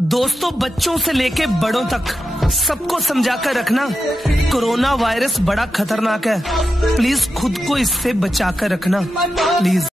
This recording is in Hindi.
दोस्तों, बच्चों से लेके बड़ों तक सबको समझा कर रखना कोरोना वायरस बड़ा खतरनाक है। प्लीज़ खुद को इससे बचा कर रखना। प्लीज़।